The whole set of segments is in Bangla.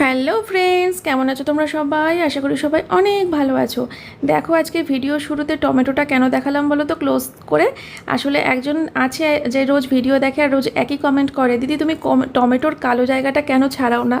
হ্যালো ফ্রেন্ডস, কেমন আছো তোমরা সবাই? আশা করি সবাই অনেক ভালো আছো। দেখো, আজকে ভিডিও শুরুতে টমেটোটা কেন দেখালাম বলো তো? ক্লোজ করে। আসলে একজন আছে যে রোজ ভিডিও দেখে আর রোজ একই কমেন্ট করে। দিদি, তুমি টমেটোর কালো জায়গাটা কেন ছাড়াও না?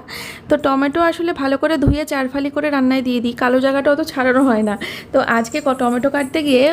তো টমেটো আসলে ভালো করে ধুয়ে চার ফালি করে রান্নায় দিয়ে দিই। কালো জায়গাটা অত ছাড়ানো হয় না। তো আজকে টমেটো কাটতে গিয়ে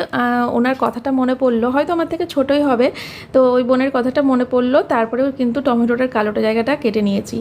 ওনার কথাটা মনে পড়ল। হয়তো আমার থেকে ছোটোই হবে। তো ওই বোনের কথাটা মনে পড়ল। তারপরেও কিন্তু টমেটোটার কালোটা জায়গাটা কেটে নিয়েছি।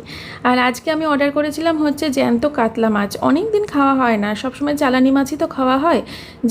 আর আজকে আমি অর্ডার করেছিলাম হচ্ছে জ্যান্ত কাতলা মাছ। অনেক দিন খাওয়া হয় না। সবসময় চালানি মাছই তো খাওয়া হয়।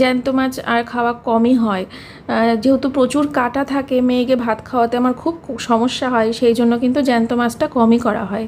জ্যান্ত মাছ আর খাওয়া কমই হয়। যেহেতু প্রচুর কাটা থাকে, মেয়েকে ভাত খাওয়াতে আমার খুব সমস্যা হয়, সেই জন্য কিন্তু জ্যান্ত মাছটা কমই করা হয়।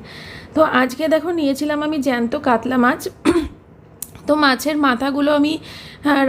তো আজকে দেখো নিয়েছিলাম আমি জ্যান্ত কাতলা মাছ। তো মাছের মাথাগুলো আমি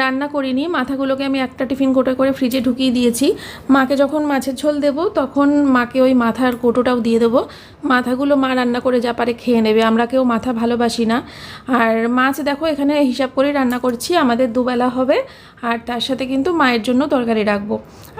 রান্না করিনি। মাথাগুলোকে আমি একটা টিফিন কোটো করে ফ্রিজে ঢুকিয়ে দিয়েছি। মাকে যখন মাছের ঝোল দেবো, তখন মাকে ওই মাথার কোটোটাও দিয়ে দেবো। মাথাগুলো মা রান্না করে যা পারে খেয়ে নেবে। আমরা কেউ মাথা ভালোবাসি না। আর মাছ দেখো, এখানে হিসাব করে রান্না করছি। আমাদের দুবেলা হবে। আর তার সাথে কিন্তু মায়ের জন্য তরকারি রাখব।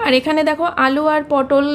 আর এখানে দেখো, আলু আর পটল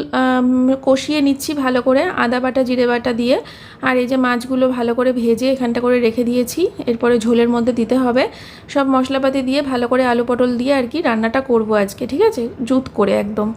কষিয়ে নিচ্ছি ভালো করে, আদা বাটা, জিরে বাটা দিয়ে। আর এই যে মাছগুলো ভালো করে ভেজে এখানটা করে রেখে দিয়েছি। এরপরে ঝোলের মধ্যে দিতে হবে। সব মশলাপাতি দিয়ে ভালো করে আলু পটল দিয়ে আর কি রান্নাটা করব আজকে, ঠিক আছে? জুত করে একদম।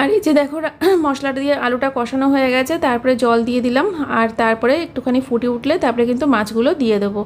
আর এই যে দেখো মশলাটা দিয়ে আলুটা কষানো হয়ে গেছে, তারপরে জল দিয়ে দিলাম, আর তারপরে একটুখানি ফুটে উঠলে তারপরে কিন্তু মাছগুলো দিয়ে দেবো।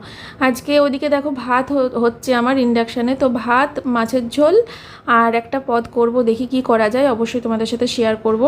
আজকে ওদিকে দেখো ভাত হচ্ছে আমার ইন্ডাকশানে তো ভাত, মাছের ঝোল, আর একটা পদ করব, দেখি কি করা যায়, অবশ্যই তোমাদের সাথে শেয়ার করব।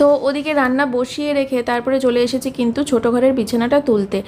তো ওদিকে রান্না বসিয়ে রেখে তারপরে চলে এসেছি কিন্তু ছোট ঘরের বিছানাটা তুলতে।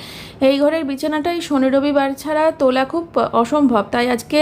এই ঘরের বিছানাটাই শনি রবিবার ছাড়া তোলা খুব অসম্ভব। তাই আজকে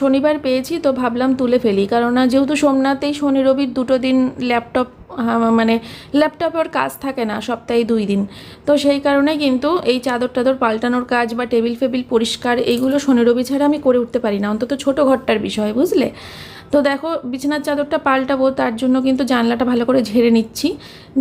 শনিবার পেয়েছি তো ভাবলাম তুলে ফেলি। কারণ যেহেতু সোমনাথেই শনি রবির দুটো দিন ল্যাপটপ মানে ল্যাপটপের কাজ থাকে না, সপ্তাহে দুই দিন। তো সেই কারণে কিন্তু এই চাদর টাদর পাল্টানোর কাজ বা টেবিল ফেবিল পরিষ্কার এইগুলো শনি রবি ছাড়া আমি করে উঠতে পারি না, অন্তত ছোট ঘরটার বিষয়, বুঝলে? তো দেখো, বিছানার চাদরটা পাল্টাবো, তার জন্য কিন্তু জানলাটা ভালো করে ঝেড়ে নিচ্ছি।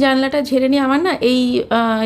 জানলাটা ঝেড়ে নিয়ে আমার না এই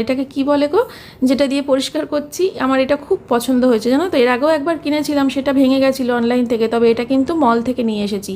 এটাকে কি বলে গো? যেটা দিয়ে পরিষ্কার করছি, আমার এটা খুব পছন্দ হয়েছে, জানো তো? এর আগেও একবার কিনেছিলাম, সেটা ভেঙে গেছিল অনলাইন থেকে, তবে এটা কিন্তু মল থেকে নিয়ে এসেছি।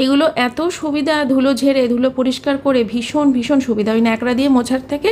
এইগুলো এত সুবিধা, ধুলো ঝেড়ে, ধুলো পরিষ্কার করে ভীষণ ভীষণ সুবিধা। ওই ন্যাকড়া দিয়ে মোছার থেকে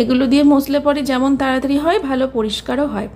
এগুলো দিয়ে মুছলে পরে যেমন তাড়াতাড়ি হয়, ভালো পরিষ্কারও হয়।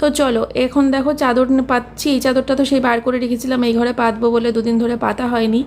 তো চলো, এখন দেখো চাদর পাচ্ছি। এই চাদরটা তো সেই বার করে রেখেছিলাম, এই ঘরে পাতবো বলে দুদিন ধরে পাতা হয়নি।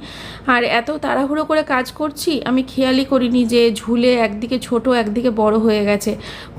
আর এত তাড়াহুড়ো করে কাজ করছি, আমি খেয়ালই করিনি যে ঝুলে একদিকে ছোট, একদিকে বড় হয়ে গেছে।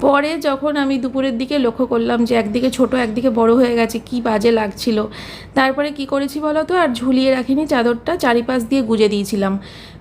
পরে যখন আমি দুপুরের দিকে লক্ষ্য করলাম যে একদিকে ছোট, একদিকে বড় হয়ে গেছে, কি বাজে লাগছিল। তারপরে কি করেছি বলো তো? আর ঝুলিয়ে রাখিনি চাদরটা, চারিপাশ দিয়ে গুজে দিয়েছিলাম।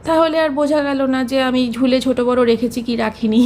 তাহলে আর বোঝা গেল না যে আমি ঝুলে ছোট বড় রেখেছি কি রাখিনি।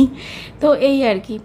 তো এই আর কি।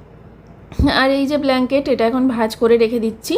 আর এই যে ব্ল্যাঙ্কেট এটা এখন ভাজ করে রেখে দিচ্ছি।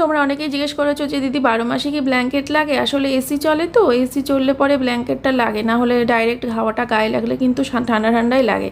তোমরা অনেকেই জিজ্ঞেস করেছ যে, দিদি, বারো মাসে কি ব্ল্যাঙ্কেট লাগে? আসলে এসি চলে তো এসি চললে পরে ব্ল্যাঙ্কেটটা লাগে। না হলে ডাইরেক্ট হাওয়াটা গায়ে লাগলে কিন্তু ঠান্ডা ঠান্ডাই লাগে।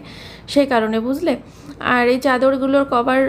সেই কারণে, বুঝলে? আর এই চাদরগুলোর কভার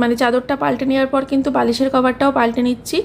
মানে চাদরটা পাল্টে নেওয়ার পর কিন্তু বালিশের কভারটাও পাল্টে নিচ্ছি।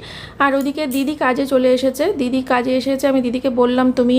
আর ওদিকে দিদি কাজে চলে এসেছে। দিদি কাজে এসেছে, আমি দিদিকে বললাম, তুমি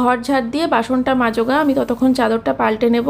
ঘর ঝাড় দিয়ে বাসনটা মাজোগা আমি ততক্ষণ চাদরটা পাল্টে নেব।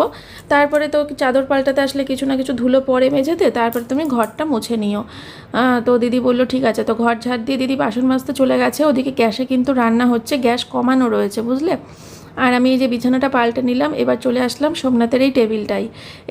তারপরে তো চাদর পাল্টাতে আসলে কিছু না কিছু ধুলো পরে মেঝেতে, তারপরে তুমি ঘরটা মুছে নিও। তো দিদি বলল, ঠিক আছে। তো ঘর ঝাড় দিয়ে দিদি বাসন মাজতে চলে গেছে। ওদিকে গ্যাসে কিন্তু রান্না হচ্ছে, গ্যাস কমানো রয়েছে, বুঝলে? আর আমি এই যে বিছানাটা পাল্টে নিলাম, এবার চলে আসলাম সোমনাথের এই টেবিলটাই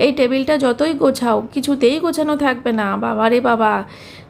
এই টেবিলটা যতই গোছাও, কিছুতেই গোছানো থাকবে না। বাবা রে বাবা,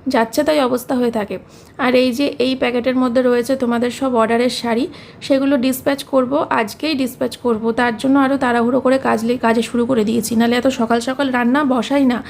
যাচ্ছে তাই অবস্থা হয়ে থাকে। আর এই যে এই প্যাকেটের মধ্যে রয়েছে তোমাদের সব অর্ডারের শাড়ি, সেগুলো ডিসপ্যাচ করব, আজকেই ডিসপ্যাচ করব। তার জন্য আরও তাড়াহুড়ো করে কাজ কাজে শুরু করে দিয়েছি। নাহলে এত সকাল সকাল রান্না বসাই না।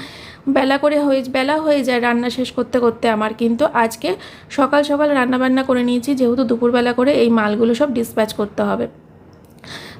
বেলা করে হয়ে, বেলা হয়ে যায় রান্না শেষ করতে করতে আমার। কিন্তু আজকে সকাল সকাল রান্না বান্না করে নিয়েছি, যেহেতু দুপুরবেলা করে এই মালগুলো সব ডিসপ্যাচ করতে হবে।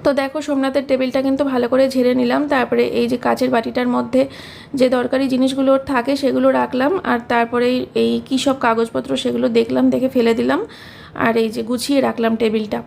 তো দেখো সোমনাথের টেবিলটা কিন্তু ভালো করে ঝেড়ে নিলাম, তারপরে এই যে কাচের বাটিটার মধ্যে যে দরকারি জিনিসগুলো থাকে সেগুলো রাখলাম, আর তারপরে এই- কী সব কাগজপত্র সেগুলো দেখলাম, দেখে ফেলে দিলাম, আর এই যে গুছিয়ে রাখলাম টেবিলটা।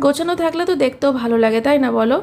গোছানো থাকলে তো দেখতেও ভালো লাগে, তাই না বলো?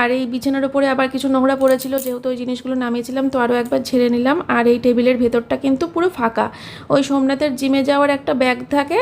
আর এই বিছানার উপরে আবার কিছু নোংরা পড়েছিল, যেহেতু ওই জিনিসগুলো নামিয়েছিলাম, তো আরও একবার ঝেড়ে নিলাম। আর এই টেবিলের ভেতরটা কিন্তু পুরো ফাঁকা। ওই সোমনাথের জিমে যাওয়ার একটা ব্যাগ থাকে,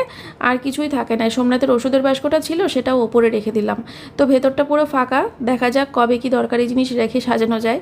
আর কিছুই থাকে না। সোমনাথের ওষুধের বাস্কটা ছিল, সেটাও ওপরে রেখে দিলাম। তো ভেতরটা পুরো ফাঁকা। দেখা যাক কবে কি দরকারি জিনিস রেখে সাজানো যায়।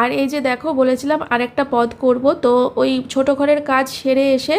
আর এই যে দেখো, বলেছিলাম আরেকটা পদ করব। তো ওই ছোট ঘরের কাজ সেরে এসে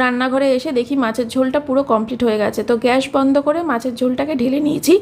রান্নাঘরে এসে দেখি মাছের ঝোলটা পুরো কমপ্লিট হয়ে গেছে। তো গ্যাস বন্ধ করে মাছের ঝোলটাকে ঢেলে নিয়েছি।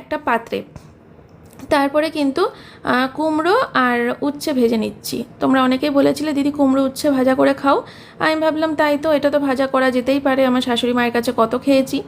একটা পাত্রে। তারপরে কিন্তু কুমড়ো আর উচ্ছে ভেজে নিচ্ছি। তোমরা অনেকেই বলেছিলে, দিদি, কুমড়ো, উচ্ছে ভাজা করে খাও। আমি ভাবলাম, তাই তো, এটা তো ভাজা করা যেতেই পারে। আমার শাশুড়ি মায়ের কাছে কত খেয়েছি।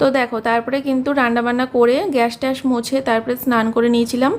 তো দেখো, তারপরে কিন্তু রান্নাবান্না করে গ্যাস ট্যাস মুছে তারপরে স্নান করে নিয়েছিলাম।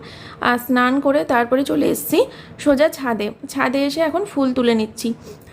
আর স্নান করে তারপরে চলে এসেছি সোজা ছাদে। ছাদে এসে এখন ফুল তুলে নিচ্ছি।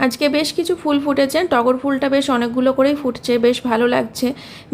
আজকে বেশ কিছু ফুল ফুটেছে, টগর ফুলটা বেশ অনেকগুলো করেই ফুটছে, বেশ ভালো লাগছে।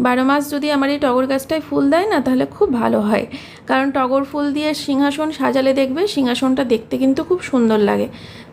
বারো মাস যদি আমার এই টগর গাছটায় ফুল দেয় না, তাহলে খুব ভালো হয়। কারণ টগর ফুল দিয়ে সিংহাসন সাজালে দেখবে, সিংহাসনটা দেখতে কিন্তু খুব সুন্দর লাগে।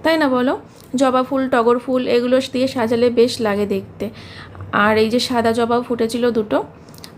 তাই না বলো? জবা ফুল, টগর ফুল, এগুলো দিয়ে সাজালে বেশ লাগে দেখতে। আর এই যে সাদা জবাও ফুটেছিল দুটো।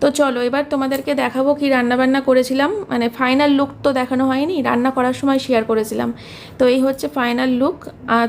তো চলো, এবার তোমাদেরকে দেখাবো কি রান্নাবান্না করেছিলাম। মানে ফাইনাল লুক তো দেখানো হয়নি, রান্না করার সময় শেয়ার করেছিলাম। তো এই হচ্ছে ফাইনাল লুক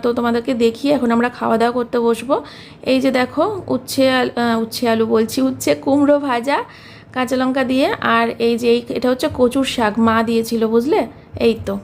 তো তোমাদেরকে দেখিয়ে এখন আমরা খাওয়া দাওয়া করতে বসবো। এই যে দেখো, উচ্ছে উচ্ছে আলু বলছি, উচ্ছে কুমড়ো ভাজা, কাঁচা লঙ্কা দিয়ে, আর এই যে এটা হচ্ছে কচুর শাক, মা দিয়েছিল বুঝলে? এই তো।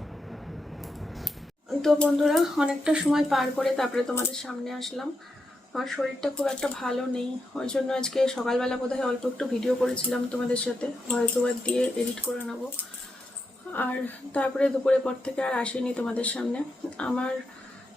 তো বন্ধুরা, অনেকটা সময় পার করে তারপরে তোমাদের সামনে আসলাম। আমার শরীরটা খুব একটা ভালো নেই। ওই জন্য আজকে সকালবেলা বোধহয় অল্প একটু ভিডিও করেছিলাম তোমাদের সাথে। হয়তো দিয়ে এডিট করে নেব। আর তারপরে দুপুরের পর থেকে আর আসিনি তোমাদের সামনে। আমার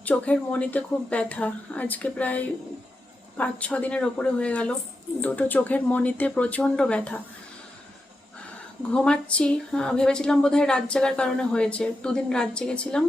চোখের মনিতে খুব ব্যথা। আজকে প্রায় পাঁচ, ছ দিনের ওপরে হয়ে গেল। দুটো চোখের মনিতে প্রচণ্ড ব্যথা। ঘুমাচ্ছি ভেবেছিলাম বোধহয় রাত জাগার কারণে হয়েছে। দুদিন রাত জেগেছিলাম।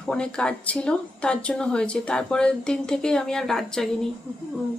ফোনে কাজ ছিল, তার জন্য হয়েছে। তারপরের দিন থেকেই আমি আর রাত জাগিনি।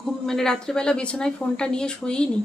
ঘুম মানে রাত্রিবেলা বিছানায় ফোনটা নিয়ে শুইনি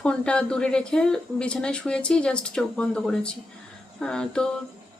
ফোনটা দূরে রেখে বিছানায় শুয়েছি জাস্ট চোখ বন্ধ করেছি। তো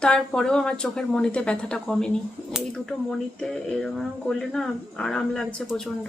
তারপরেও আমার চোখের মনিতে ব্যথাটা কমেনি। এই দুটো মনিতে এরকম করলে না আরাম লাগছে প্রচণ্ড,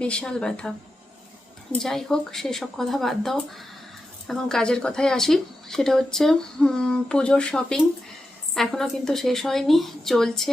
বিশাল ব্যথা। যাই হোক, সেসব কথা বাদ দাও। এখন কাজের কথায় আসি। সেটা হচ্ছে পুজোর শপিং এখনও কিন্তু শেষ হয়নি, চলছে।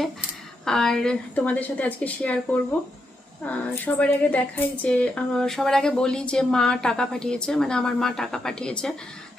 আর তোমাদের সাথে আজকে শেয়ার করব। সবার আগে দেখাই যে সবার আগে বলি যে মা টাকা পাঠিয়েছে মানে আমার মা টাকা পাঠিয়েছে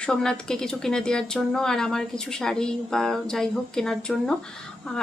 সোমনাথকে কিছু কিনে দেওয়ার জন্য আর আমার কিছু শাড়ি বা যাই হোক কেনার জন্য।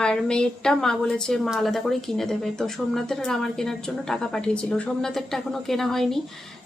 আর মেয়েরটা মা বলেছে, মা আলাদা করে কিনে দেবে। তো সোমনাথের আর আমার কেনার জন্য টাকা পাঠিয়েছিল। সোমনাথেরটা এখনও কেনা হয়নি,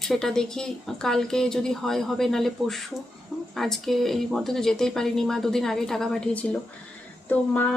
সেটা দেখি কালকে যদি হয় হবে নালে পরশু। আজকে এই মধ্যে তো যেতেই পারিনি, মা দুদিন আগে টাকা পাঠিয়েছিল। তো মা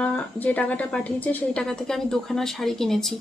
যে টাকাটা পাঠিয়েছে সেই টাকা থেকে আমি দুখানা শাড়ি কিনেছি।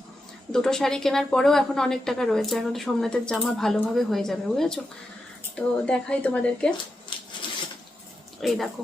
দুটো শাড়ি কেনার পরেও এখন অনেক টাকা রয়েছে। এখন তো সোমনাথের জামা ভালোভাবে হয়ে যাবে, বুঝেছ? তো দেখাই তোমাদেরকে। এই দেখো,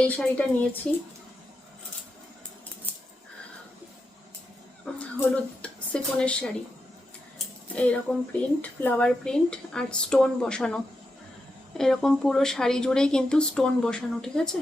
এই শাড়িটা নিয়েছি। হলুদ সিফনের শাড়ি। এইরকম প্রিন্ট, ফ্লাওয়ার প্রিন্ট আর স্টোন বসানো। এরকম পুরো শাড়ি জুড়েই কিন্তু স্টোন বসানো, ঠিক আছে?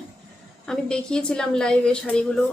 আমি দেখিয়েছিলাম লাইভে শাড়িগুলো,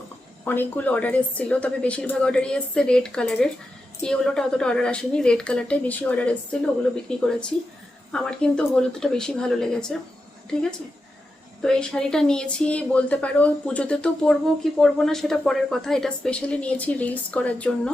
অনেকগুলো অর্ডার এসেছিল, তবে বেশিরভাগ অর্ডারই এসছে রেড কালারের ইয়েগুলোটা অতটা অর্ডার আসেনি রেড কালারটাই বেশি অর্ডার এসেছিল, ওগুলো বিক্রি করেছি। আমার কিন্তু হলুদটা বেশি ভালো লেগেছে, ঠিক আছে? তো এই শাড়িটা নিয়েছি, বলতে পারো পুজোতে তো পরবো কি পরবো না সেটা পরের কথা। এটা স্পেশালি নিয়েছি রিলস করার জন্য।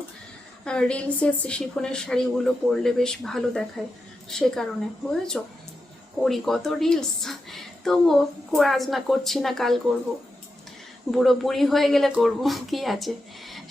রিলসে শিফনের শাড়িগুলো পরলে বেশ ভালো দেখায়, সে কারণে, বুঝেছ? করি, কত রিলস তবুও আজ না করছি না, কাল করব। বুড়ো বুড়ি হয়ে গেলে করব, কি আছে?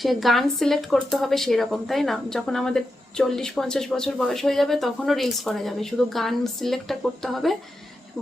সে গান সিলেক্ট করতে হবে সেরকম, তাই না? যখন আমাদের চল্লিশ, পঞ্চাশ বছর বয়স হয়ে যাবে, তখনও রিলস করা যাবে। শুধু গান সিলেক্টটা করতে হবে,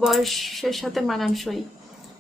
বয়সের সাথে মানানসই।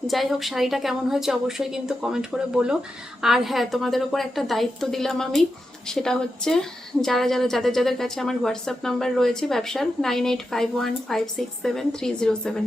যাই হোক, শাড়িটা কেমন হয়েছে অবশ্যই কিন্তু কমেন্ট করে বলো। আর হ্যাঁ তোমাদের ওপর একটা দায়িত্ব দিলাম আমি। সেটা হচ্ছে যারা যারা, যাদের যাদের কাছে আমার হোয়াটসঅ্যাপ নাম্বার রয়েছে, ব্যবসার, nine eight five one five six seven three zero seven.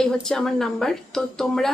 এই হচ্ছে আমার নাম্বার। তো তোমরা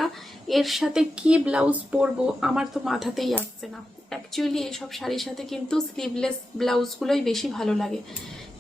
এর সাথে কি ব্লাউজ পরবো আমার তো মাথাতেই আসছে না। অ্যাকচুয়ালি এইসব শাড়ির সাথে কিন্তু স্লিভলেস ব্লাউজগুলোই বেশি ভালো লাগে।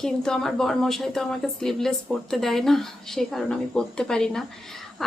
কিন্তু আমার বর মশাই তো আমাকে স্লিভলেস পরতে দেয় না, সে কারণে আমি পরতে পারি না।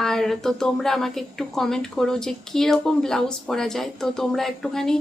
আর তো তোমরা আমাকে একটু কমেন্ট করো যে কী রকম ব্লাউজ পরা যায়। তো তোমরা একটুখানি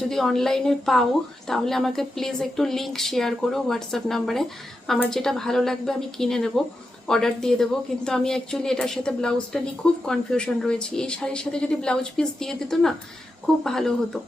যদি অনলাইনে পাও, তাহলে আমাকে প্লিজ একটু লিংক শেয়ার করো হোয়াটসঅ্যাপ নাম্বারে আমার যেটা ভালো লাগবে আমি কিনে নেব অর্ডার দিয়ে দেবো। কিন্তু আমি অ্যাকচুয়ালি এটার সাথে ব্লাউজটা নিয়ে খুব কনফিউশন রয়েছি। এই শাড়ির সাথে যদি ব্লাউজ পিস দিয়ে দিত না, খুব ভালো হতো।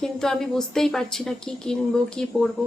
কিন্তু আমি বুঝতেই পারছি না কি কিনবো, কি পরবো।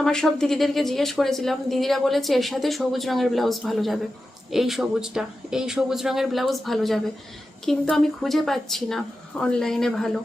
আমার সব দিদিদেরকে জিজ্ঞেস করেছিলাম, দিদিরা বলেছে এর সাথে সবুজ রঙের ব্লাউজ ভালো যাবে। এই সবুজটা, এই সবুজ রঙের ব্লাউজ ভালো যাবে, কিন্তু আমি খুঁজে পাচ্ছি না, অনলাইনে ভালো।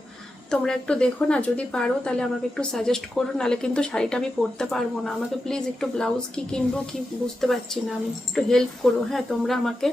তোমরা একটু দেখো না, যদি পারো তাহলে আমাকে একটু সাজেস্ট করো, নাহলে কিন্তু শাড়িটা আমি পরতে পারব না। আমাকে প্লিজ একটু ব্লাউজ কি কিনবো কি বুঝতে পারছি না আমি। একটু হেল্প করো হ্যাঁ তোমরা আমাকে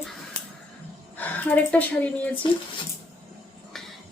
আরেকটা শাড়ি নিয়েছি।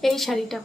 এই শাড়িটা।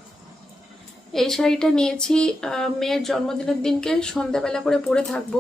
এই শাড়িটা নিয়েছি মেয়ের জন্মদিনের দিনকে সন্ধ্যাবেলা করে পরে থাকব।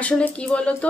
আসলে কি বলতো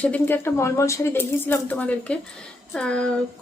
সেদিনকে একটা মলমল শাড়ি দেখিয়েছিলাম তোমাদেরকে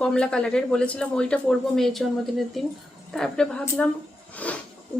কমলা কালারের। বলেছিলাম ওইটা পরবো মেয়ের জন্মদিনের দিন। তারপরে ভাবলাম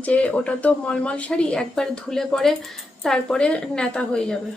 যে ওটা তো মলমল শাড়ি, একবার ধুলে পরে তারপরে নেতা হয়ে যাবে।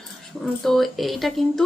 তো এইটা কিন্তু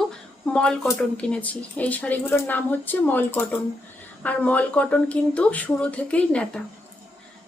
মল কটন কিনেছি। এই শাড়িগুলোর নাম হচ্ছে মল কটন। আর মল কটন কিন্তু শুরু থেকেই নেতা।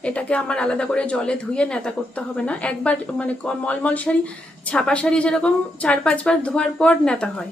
এটাকে আমার আলাদা করে জলে ধুয়ে নেতা করতে হবে না। একবার মানে মলমল শাড়ি, ছাপা শাড়ি যেরকম চার, পাঁচবার ধোয়ার পর নেতা হয়।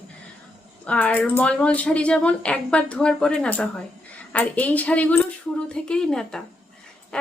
আর মলমল শাড়ি যেমন একবার ধোয়ার পরে নেতা হয়। আর এই শাড়িগুলো শুরু থেকেই নেতা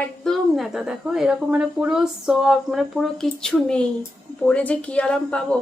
একদম নেতা দেখো। এরকম মানে পুরো সফট মানে পুরো কিচ্ছু নেই। পরে যে কি আরাম পাবো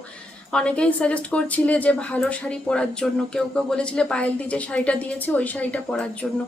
অনেকেই সাজেস্ট করছিলে যে ভালো শাড়ি পরার জন্য। কেউ কেউ বলেছিলে পায়েল দি যে শাড়িটা দিয়েছে, ওই শাড়িটা পরার জন্য।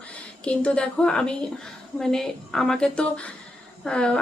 কিন্তু দেখো, আমি মানে আমাকে তো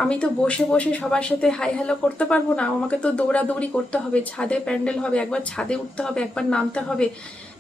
আমি তো বসে বসে সবার সাথে হাই হ্যালো করতে পারব না। আমাকে তো দৌড়াদৌড়ি করতে হবে। ছাদে প্যান্ডেল হবে, একবার ছাদে উঠতে হবে, একবার নামতে হবে,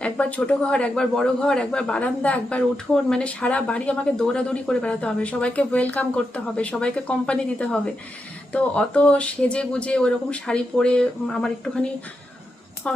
একবার ছোট ঘর, একবার বড় ঘর, একবার বারান্দা, একবার উঠোন মানে সারা বাড়ি আমাকে দৌড়াদৌড়ি করে বেড়াতে হবে। সবাইকে ওয়েলকাম করতে হবে, সবাইকে কোম্পানি দিতে হবে। তো অত সেজে গুজে ওরকম শাড়ি পরে আমার একটুখানি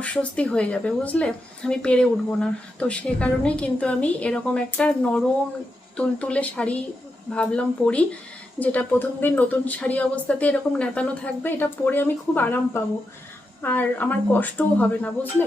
অস্বস্তি হয়ে যাবে, বুঝলে? আমি পেরে উঠবো না। তো সে কারণেই কিন্তু আমি এরকম একটা নরম, তুলতুলে শাড়ি ভাবলাম পরি। যেটা প্রথম দিন নতুন শাড়ি অবস্থাতে এরকম নেতানো থাকবে এটা পরে আমি খুব আরাম পাবো। আর আমার কষ্টও হবে না বুঝলে?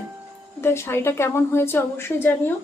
দেখ শাড়িটা কেমন হয়েছে অবশ্যই জানিও।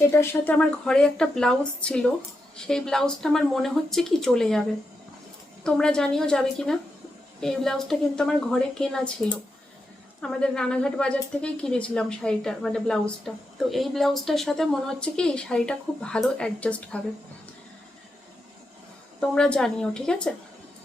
এটার সাথে আমার ঘরে একটা ব্লাউজ ছিল সেই ব্লাউজটা আমার মনে হচ্ছে কি চলে যাবে। তোমরা জানিও যাবে কিনা এই ব্লাউজটা কিন্তু আমার ঘরে কেনা ছিল। আমাদের রানাঘাট বাজার থেকেই কিনেছিলাম শাড়িটা মানে ব্লাউজটা। তো এই ব্লাউজটার সাথে মনে হচ্ছে কি এই শাড়িটা খুব ভালো অ্যাডজাস্ট খাবে। তোমরা জানিও, ঠিক আছে?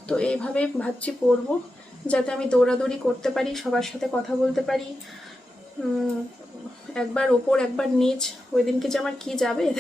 তো এইভাবেই ভাবছি পরবো যাতে আমি দৌড়াদৌড়ি করতে পারি, সবার সাথে কথা বলতে পারি। একবার ওপর, একবার নিচ ওই দিনকে যে আমার কী যাবে,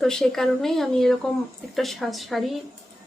তো সে কারণেই আমি এরকম একটা শাড়ি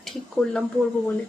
ঠিক করলাম পরবো বলে।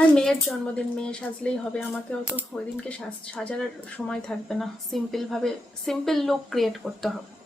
আর মেয়ের জন্মদিন, মেয়ে সাজলেই হবে, আমাকে অত ওই দিনকে সাজ- সাজার সময় থাকবে না। সিম্পলভাবে সিম্পল লুক ক্রিয়েট করতে হবে।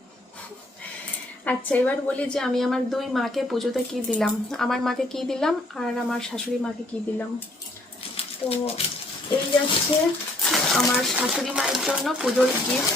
আচ্ছা এবার বলি যে আমি আমার দুই মাকে পুজোতে কি দিলাম? আমার মাকে কি দিলাম আর আমার শাশুড়ি মাকে কি দিলাম? তো এই যাচ্ছে আমার শাশুড়ি মায়ের জন্য পুজোর গিফট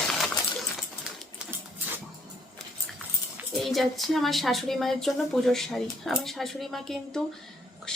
এই যাচ্ছে আমার শাশুড়ি মায়ের জন্য পুজোর শাড়ি। আমার শাশুড়ি মা কিন্তু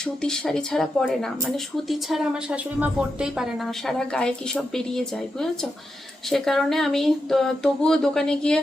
সুতির শাড়ি ছাড়া পরে না। মানে সুতি ছাড়া আমার শাশুড়ি মা পরতেই পারে না। সারা গায়ে কি সব বেরিয়ে যায়, বুঝেছ? সে কারণে আমি তবুও দোকানে গিয়ে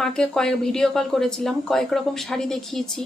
মাকে কয়েক ভিডিও কল করেছিলাম, কয়েক রকম শাড়ি দেখিয়েছি।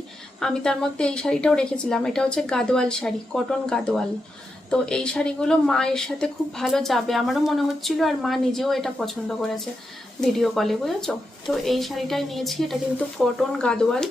আমি তার মধ্যে এই শাড়িটাও রেখেছিলাম, এটা হচ্ছে গাদোয়াল শাড়ি, কটন গাদোয়াল। তো এই শাড়িগুলো মায়ের সাথে খুব ভালো যাবে, আমারও মনে হচ্ছিল আর মা নিজেও এটা পছন্দ করেছে ভিডিও কলে বুঝেছ? তো এই শাড়িটাই নিয়েছি, এটা কিন্তু কটন গাদোয়াল,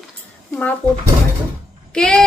মা পরতে পারবে। কে?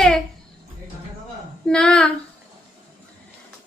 না।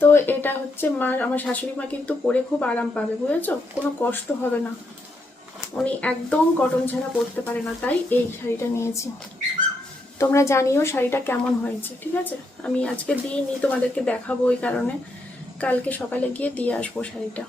তো এটা হচ্ছে মা, আমার শাশুড়ি মা কিন্তু পরে খুব আরাম পাবে, বুঝেছ? কোনো কষ্ট হবে না। উনি একদম কটন ছাড়া পরতে পারে না, তাই এই শাড়িটা নিয়েছি। তোমরা জানিও শাড়িটা কেমন হয়েছে, ঠিক আছে? আমি আজকে দিইনি, তোমাদেরকে দেখাবো ওই কারণে। কালকে সকালে গিয়ে দিয়ে আসব শাড়িটা।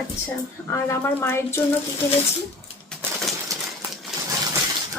আচ্ছা আর আমার মায়ের জন্য কি কিনেছি?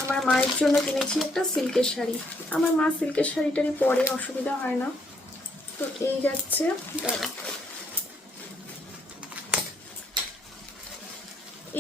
আমার মায়ের জন্য কিনেছি একটা সিল্কের শাড়ি। আমার মা সিল্কের শাড়িটারই পরে অসুবিধা হয় না। তো এই যাচ্ছে, দাঁড়াও।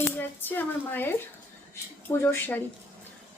এই যাচ্ছে আমার মায়ের পুজোর শাড়ি।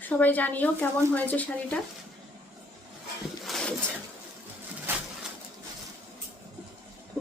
সবাই জানিও কেমন হয়েছে শাড়িটা?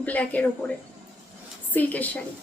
ব্ল্যাকের ওপরে সিল্কের শাড়ি।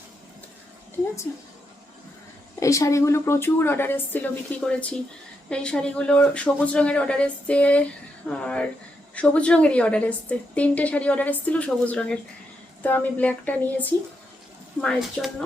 ঠিক আছে? এই শাড়িগুলো প্রচুর অর্ডার এসেছিল, বিক্রি করেছি। এই শাড়িগুলো সবুজ রঙের অর্ডার এসছে, আর সবুজ রঙেরই অর্ডার এসছে। তিনটে শাড়ি অর্ডার এসেছিল সবুজ রঙের। তো আমি ব্ল্যাকটা নিয়েছি মায়ের জন্য।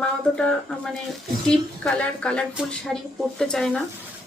মা অতটা মানে ডিপ কালার কালারফুল শাড়ি পরতে চায় না।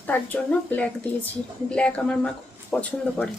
তার জন্য ব্ল্যাক দিয়েছি। ব্ল্যাক আমার মা খুব পছন্দ করে।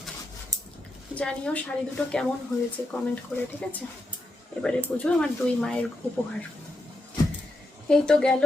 জানিও শাড়ি দুটো কেমন হয়েছে কমেন্ট করে, ঠিক আছে? এবারে পুজো আমার দুই মায়ের উপহার। এই তো গেল।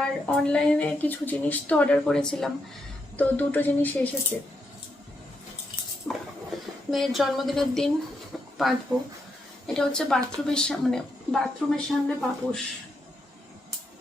আর অনলাইনে কিছু জিনিস তো অর্ডার করেছিলাম। তো দুটো জিনিস এসেছে। মেয়ের জন্মদিনের দিন পাতবো। এটা হচ্ছে বাথরুমের মানে বাথরুমের সামনে পাপোশ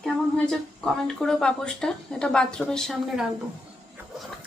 কেমন হয়েছে কমেন্ট করো পাপোশটা এটা বাথরুমের সামনে রাখব।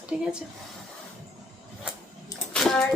ঠিক আছে? আর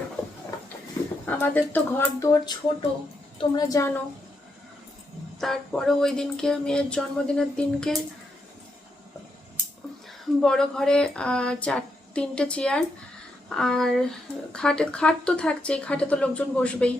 আমাদের তো ঘর দুয়ার ছোট, তোমরা জানো। তারপরে ওই দিনকে, মেয়ের জন্মদিনের দিনকে বড় ঘরে চার, তিনটে চেয়ার আর খাটে, খাট তো থাকছেই, খাটে তো লোকজন বসবেই।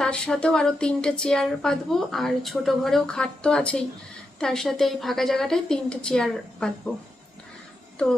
তার সাথেও আরও তিনটে চেয়ার পাতবো আর ছোট ঘরেও খাট তো আছেই। তার সাথে এই ফাঁকা জায়গাটায় তিনটে চেয়ার পাতবো তো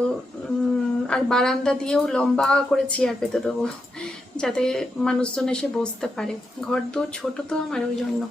আর বারান্দা দিয়েও লম্বা করে চেয়ার পেতে দেবো, যাতে মানুষজন এসে বসতে পারে। ঘর দূর ছোট তো আমার ওই জন্য।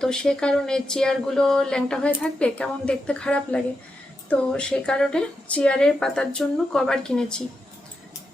তো সে কারণে চেয়ারগুলো ল্যাংটা হয়ে থাকবে, কেমন দেখতে খারাপ লাগে। তো সে কারণে চেয়ারের পাতার জন্য কভার কিনেছি।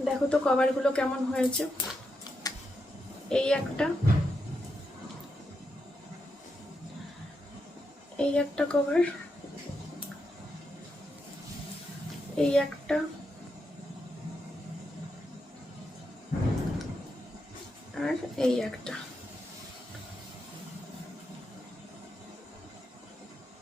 দেখো তো কভারগুলো কেমন হয়েছে। এই একটা। এই একটা কভার এই একটা। আর এই একটা।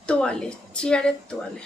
তোয়ালে চেয়ারের তোয়ালে।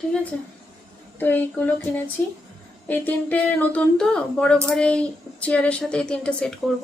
ঠিক আছে? তো এইগুলো কিনেছি। এই তিনটে নতুন তো, বড় ঘরে এই চেয়ারের সাথে এই তিনটে সেট করব।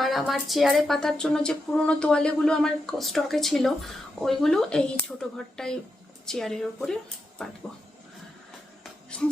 আর আমার চেয়ারে পাতার জন্য যে পুরনো তোয়ালেগুলো আমার স্টকে ছিল, ওইগুলো এই ছোট ঘরটাই চেয়ারের ওপরে পাতবো।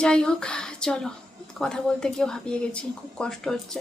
যাই হোক, চলো, কথা বলতে গিয়েও হাঁপিয়ে গেছি, খুব কষ্ট হচ্ছে।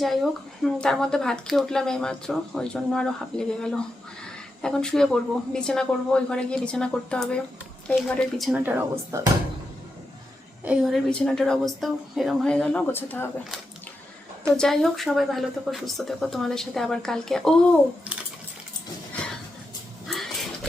যাই হোক তার মধ্যে ভাত খেয়ে উঠলাম এইমাত্র, ওই জন্য আরও হাঁপ লেগে গেল। এখন শুয়ে পড়ব, বিছানা করব, ওই ঘরে গিয়ে বিছানা করতে হবে। এই ঘরের বিছানাটার অবস্থা। এই ঘরের বিছানাটার অবস্থাও এরকম হয়ে গেল, গোছাতে হবে। তো যাই হোক, সবাই ভালো থেকো, সুস্থ থেকো। তোমাদের সাথে আবার কালকে, ও!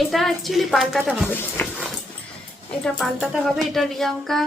এটা অ্যাকচুয়ালি পাল্টাতে হবে। এটা পাল্টাতে হবে, এটা রিয়াঙ্কা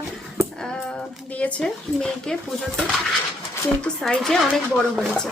দিয়েছে মেয়েকে পুজোতে, কিন্তু সাইজে অনেক বড় হয়েছে।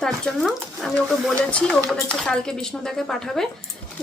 তার জন্য আমি ওকে বলেছি, ও বলেছে কালকে বিষ্ণুদাকে পাঠাবে,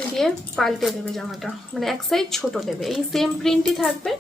দিয়ে পাল্টে দেবে জামাটা। মানে এক সাইজ ছোট দেবে। এই সেম প্রিন্টই থাকবে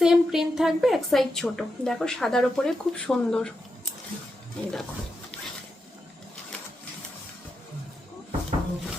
সেম প্রিন্ট থাকবে, এক সাইজ ছোট। দেখো, সাদার ওপরে খুব সুন্দর। এই দেখো।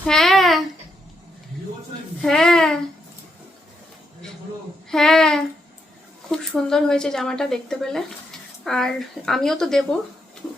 হ্যাঁ। হ্যাঁ। হ্যাঁ। খুব সুন্দর হয়েছে জামাটা দেখতে পেলে। আর আমিও তো দেবো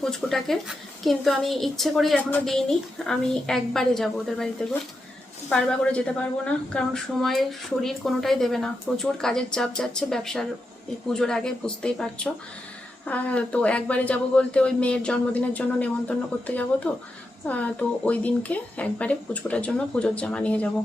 পুচকুটাকে, কিন্তু আমি ইচ্ছে করেই এখনও দিইনি। আমি একবারে যাব ওদের বাড়িতে গো। বারবার করে যেতে পারব না, কারণ সময়ে শরীর কোনোটাই দেবে না। প্রচুর কাজের চাপ যাচ্ছে, ব্যবসার এই পুজোর আগে বুঝতেই পারছ। তো একবারে যাব বলতে ওই মেয়ের জন্মদিনের জন্য নেমন্তন্ন করতে যাব তো। তো ওই দিনকে একবারে পুচকুটার জন্য পুজোর জামা নিয়ে যাব।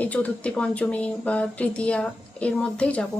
এই চতুর্থী পঞ্চমী বা তৃতীয়া এর মধ্যেই যাব,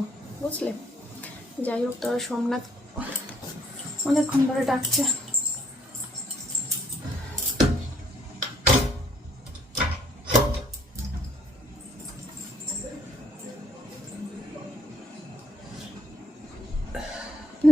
বুঝলে? যাই হোক, তো সোমনাথ অনেকক্ষণ ধরে ডাকছে।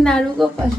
নাড়ু গোপাল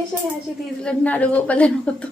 এসে হাসি দিয়ে দিলেন নাড়ু গোপালের মতো।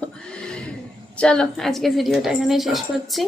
চলো, আজকে ভিডিওটা এখানেই শেষ করছি।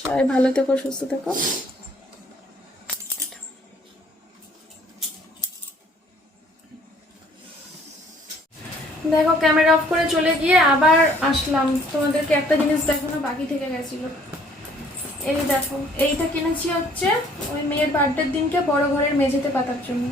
সবাই ভালো থেকো, সুস্থ থেকো। দেখো, ক্যামেরা অফ করে চলে গিয়ে আবার আসলাম। তোমাদেরকে একটা জিনিস দেখানো বাকি থেকে গেছিল। এই দেখো, এইটা কিনেছি হচ্ছে ওই মেয়ের বার্থডের দিনকে বড় ঘরের মেঝেতে পাতার জন্য।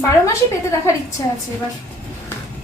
বারো মাসই পেতে রাখার ইচ্ছা আছে এবার।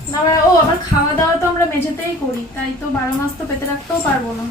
না আবার- ও আবার খাওয়া দাওয়া তো আমরা মেঝেতেই করি তাই তো বারো মাস তো পেতে রাখতেও পারব না।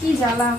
কি জ্বালা।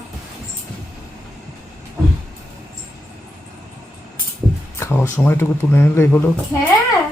খাওয়ার সময়টুকু তুলে নিলেই হলো। হ্যাঁ।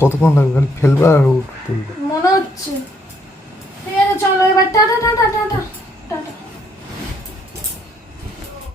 কতক্ষণ লাগবে? খালি ফেলবা আর মনে হচ্ছে। ঠিক আছে চলো এবার টাটা টাটা টাটা।